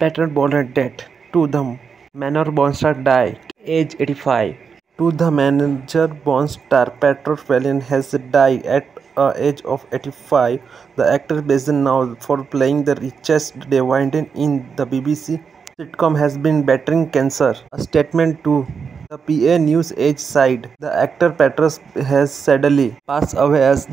Peter Bonnet death. To the manor Born star died, age 85. To the manor Born star, Valiant has died at a age of 85. The actor based now for playing the Richard DeVere in the BBC sitcom has been battling cancer. A statement to the PA News Age side. The actor Petros has sadly passed away at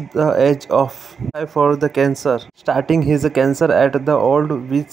the age of 5 for the cancer, starting his cancer at the Old Vic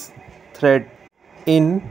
Theatre in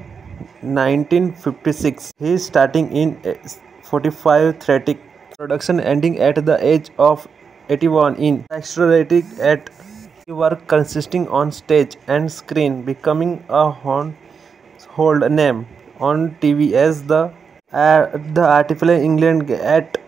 1956. He is starting in 45 theatric production ending at the age of 81 in extraordinary at work consisting on stage and screen, becoming a household name on TV as the uh, the artificial England at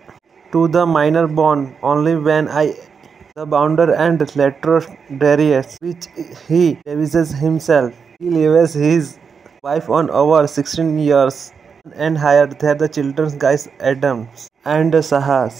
to the manor born only when I the bounder and later Darius, which he devises himself. He leaves his wife on over 16 years and hired there the children's guys Adams and Sahas.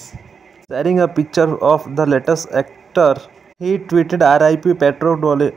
Sharing a picture of the latest actor, he tweeted RIP Petro Dole.